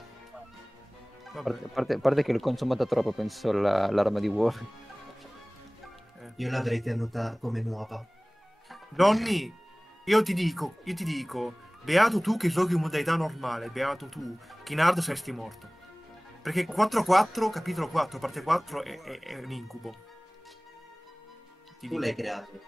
A parte, parte- parte che l'ho consumata troppo, penso, la- l'arma di War. Io l'avrei tenuta come nuova. Donny, io ti dico, io ti dico, beato tu che giochi in modalità normale, beato tu, che in hard saresti morto. Perché 4-4, capitolo 4, parte 4 è, è- è un incubo. Ti Tu l'hai creato.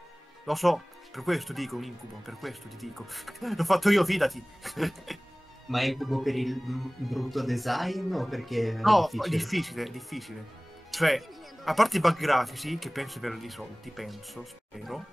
Lo so, per questo dico un incubo, per questo ti dico. L'ho fatto io, fidati. Ma è incubo per il brutto design o perché No, è difficile? difficile, difficile. Cioè, a parte i bug grafici, che penso di averli risolti, penso, spero.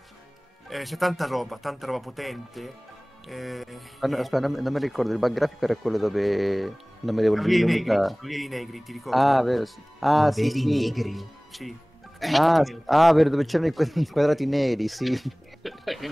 eh, c'è tanta roba, tanta roba potente. Eh, Ah, no, aspetta, non, non mi ricordo, il bug grafico era quello dove non vedevo Cavalieri negri, l'illuminità. Cavalieri negri, ti ricordi? Ah, vero, sì. Ah, sì, sì. negri. Sì. Ah, ah, vero, dove c'erano i quad- i quadrati neri, sì.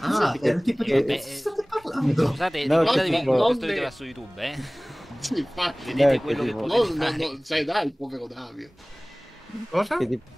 Ah, è un tipo di... Eh, eh, state parlando? Scusate, No, ricordatevi che tipo- questo non video va su YouTube, eh. Sì, infatti. Vedete quello che potete fare. non, sai, dai, il povero Davio. Cosa? Tipo-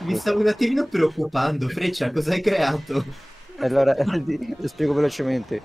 Mi stavo un attimino preoccupando. Freccia, cosa hai creato? Allora, ti- lo spiego velocemente.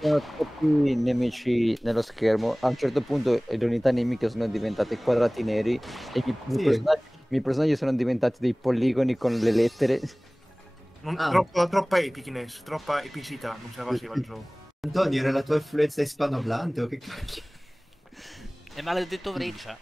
Sono troppi nemici nello schermo. A un certo punto le unità nemiche sono diventate quadrati neri e i, miei Sì. personaggi, miei personaggi sono diventati dei poligoni con le lettere. Non- Ah. troppa, troppa epicness, troppa epicità, non ce la faceva il gioco. Antonio, era la tua influenza ispanohablante o che cacchio? E maledetto Freccia.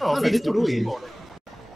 No, l'ha Freccia, detto lui.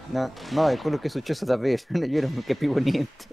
No, no, è quello che è successo davvero. Io non capivo niente.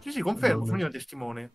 Sì, sì, confermo, No, sono no. io il testimone.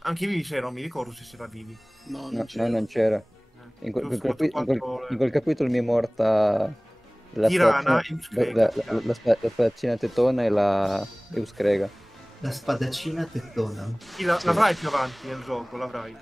Anche vivi c'era, non mi ricordo se c'era vivi. No, No, non no, c'è. non c'era. Eh, In quel, in quel in quel- in quel capitolo mi è morta la Tirana spadaccina- e la, la, spadaccina tetona e la Euscrega. La spadaccina tettona. Sì, la- l'avrai più avanti nel gioco, l'avrai.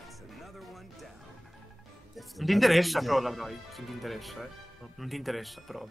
Non ti interessa, però l'avrai. Se ti interessa, eh. No, Non ti interessa, però.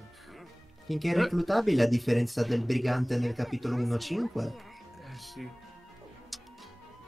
Finché è reclutabile a differenza del brigante nel capitolo 1.5? Eh sì.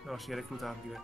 No, sì, è reclutabile.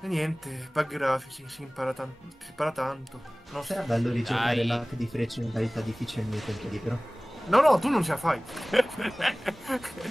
E niente, bug grafici, si impara, tan- si impara tanto. No, Sarà bello rigiocare l'hack di freccia in modalità difficile nel mio tempo libero. no, no, tu non ce la fai.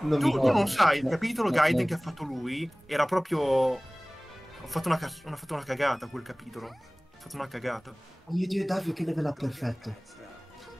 Non tu, tu non sai, il capitolo no, Gaiden no. che ha fatto lui era proprio... Ho fatto una, ho fatto una cagata quel capitolo. Ho fatto una cagata. Oh mio dio, Davio, che level up perfetto.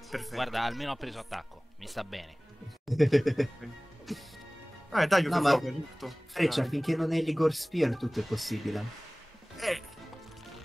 Perfetto. Guarda, almeno ha preso attacco. Mi sta bene. Eh, dai, io No, ma- è giusto. Freccia, Dai. finché non hai l'Igor Spear tutto è possibile. Eh,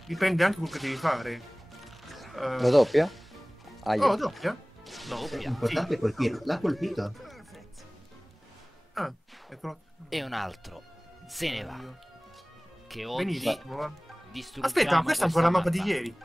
dipende anche quello che devi fare. Eh, La doppia? Aia. Oh, doppia? Doppia. L'importante è colpirlo. L'ha colpito. Ah, eccolo. E un altro se ne va. Che oggi Benissimo, va. distruggiamo Aspetta, ma questa è ancora la mappa di ieri.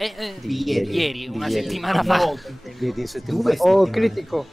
Eh, eh, Di ieri. ieri, una Di ieri. settimana Una fa. Di- di settimana- Oh, critico!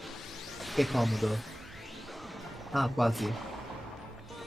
Che comodo. Ah, quasi.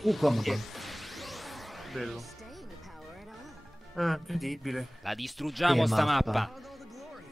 Uh, comodo. Bello. Ah, incredibile. La distruggiamo Che sta mappa. mappa.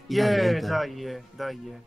Yeah, dai, eh, dai. eh.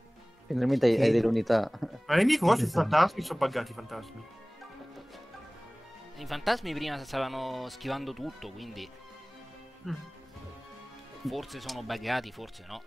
Finalmente hai, hai delle unità. Ma i sono Esatto. fantasmi, sono buggati i fantasmi. I fantasmi prima stavano schivando tutto, quindi Mm. Forse sono buggati, forse no.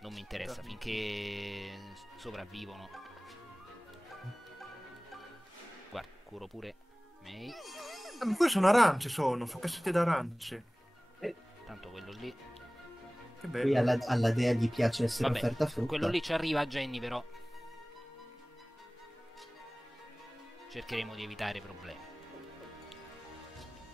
Non mi interessa, finché sopravvivono. Guarda, curo pure May. Ah, ma queste sono arance, sono, sono cassette d'arance. Tanto quello lì. Che Qui bello. alla, alla dea gli piace essere Vabbè, offerta frutta. Quello lì ci arriva Jenny però. Cercheremo di evitare problemi.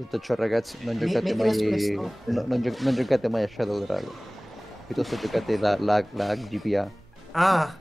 Tutto ciò ragazzi, non Mi- giocate sulle mai... no- non, gio- non giocate mai a Shadow Dragon. Piuttosto giocate la, la, la GPA. Ah,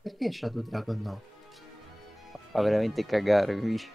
Perché Shadow Dragon no? Fa veramente cagare, capisci?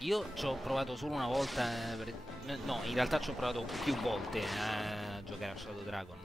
Io ci ho provato solo una volta. eh, per- No, in realtà ci ho provato più volte a giocare a Shadow Dragon.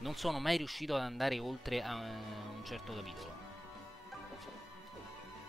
Non sono mai riuscito ad andare oltre a un certo capitolo.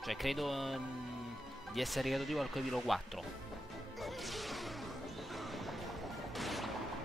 Cioè, credo mm, di essere arrivato tipo al capitolo 4.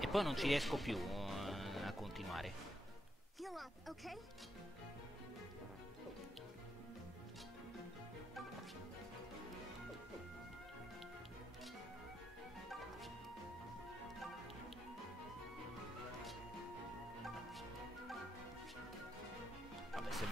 E poi non ci riesco più eh, a continuare. Okay. Vabbè, se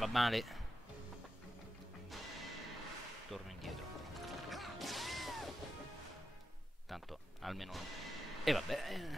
va male... Torno indietro. Tanto, almeno... E vabbè...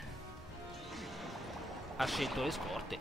Ha scelto le scorte.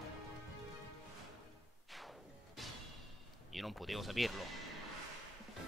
Io non potevo saperlo.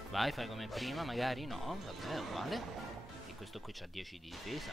Vai, fai come prima, magari no, vabbè, uguale. E questo qui c'ha 10 di difesa.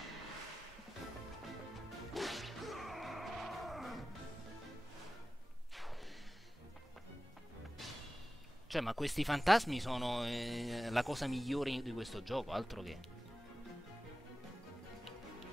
Cioè, ma questi fantasmi sono eh, la cosa migliore di questo gioco, altro che.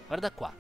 Guarda qua.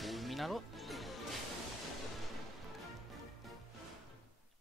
Fulminalo.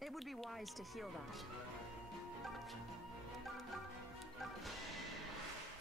It would be wise to heal that.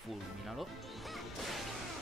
Fulminalo.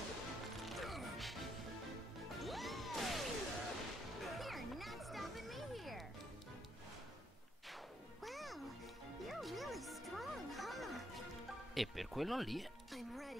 E per quello lì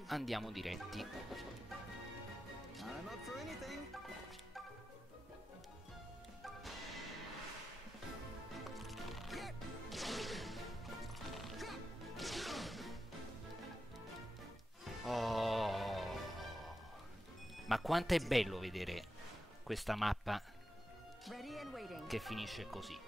andiamo diretti. I'm up for anything. Oh. Ma quanto è bello vedere questa mappa che finisce così.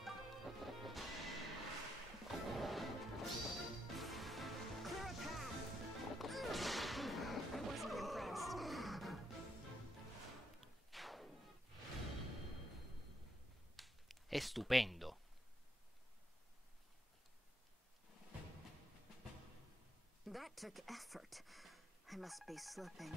Be slipping.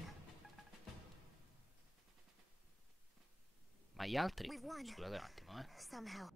Ma gli altri? Scusate un attimo, eh. Somehow.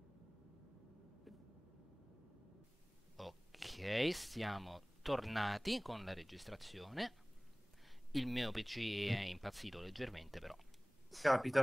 Ok, siamo tornati con la registrazione. Il mio PC è impazzito leggermente, però. Capita.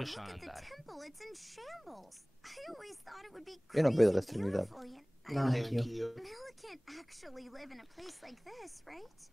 Io non vedo l'estremità. No, anch'io. Can't actually live in a place like this, right?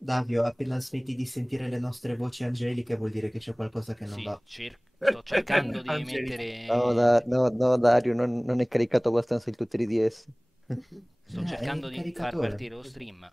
Davio, appena smetti di sentire le nostre voci angeliche vuol dire che c'è qualcosa che non Sì, va. cer- sto cercando di mettere... No, da- no, no, Dario, non, non è caricato abbastanza il tuo 3DS. Sto Eh, cercando di far partire lo stream.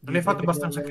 Non hai fatto che abbastanza da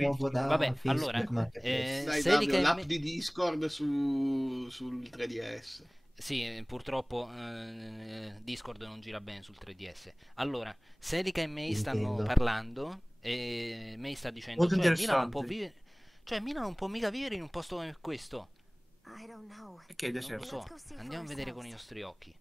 Vabbè, Facebook allora, eh, Dai, Selica Davio, e l'app me- di Discord su, sul 3DS. Sì, eh, purtroppo eh, Discord non gira bene sul 3DS. Allora, Celica e May stanno parlando e May sta dicendo Molto cioè, Milan non può vivere Cioè, Milan non può mica vivere in un posto come questo. Perché Non lo deserto? so. Andiamo a vedere con i nostri occhi.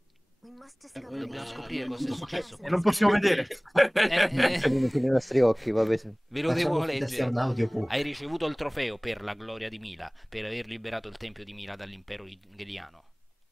Eh, dobbiamo scoprire cosa è successo. E non possiamo vedere. Eh, eh, Sono i nostri occhi, vabbè. ve lo devo leggere. Hai ricevuto il trofeo per la gloria di Mila, per aver liberato il tempio di Mila dall'impero gheliano.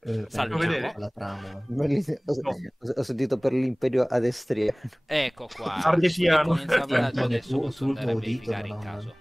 Eh, Salve, vedere. la trama. No. ho- sentito per l'imperio adestriano. Ecco qua. Ardesiano. Antonio, adesso posso andare a verificare in caso.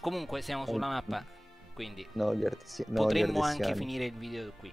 Comunque siamo sulla mappa, quindi No, gli artesi- no, gli potremmo anche finire il video qui.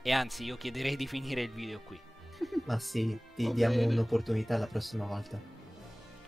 E anzi, io chiederei di finire il video qui. Ma sì, ti Va diamo bene. un'opportunità la prossima volta.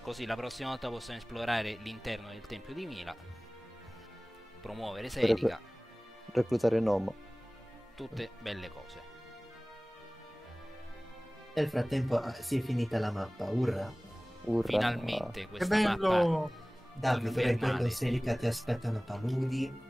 Così la prossima volta possiamo esplorare l'interno del tempio di Mila. Promuovere Serica. Reclutare Nomo. Tutte belle cose. Nel frattempo ah, si è finita la mappa, urra. Urra. Finalmente Che questa mappa. bello. Davide, dove poi Infernale. con Selica ti aspettano paludi.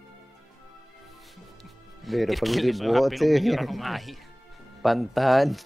Vero, Perché paludi non vuote. migliorano mai. Pantani.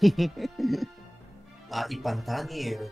Ah, i pantani eh,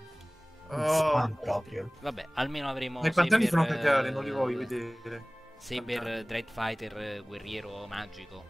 Oh. spam proprio. Vabbè, almeno avremo Ma i pantani Saber, sono cacare, non li eh, voglio vedere. Saber. Dread Fighter eh, guerriero magico.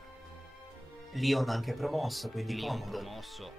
Leon anche promosso, quindi Leon comodo. promosso.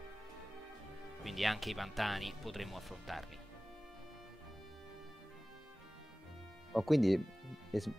Quindi anche i pantani potremmo affrontarli. Ma quindi es-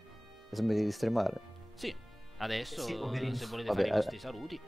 smetti di streamare. Sì, adesso Sì, poverino. se volete Vabbè, fare i eh. vostri saluti.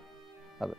Vabbè,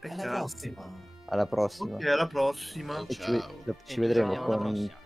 Alla prossima. alla prossima. Ok, alla prossima. E ci, ci ci vedremo alla con prossima.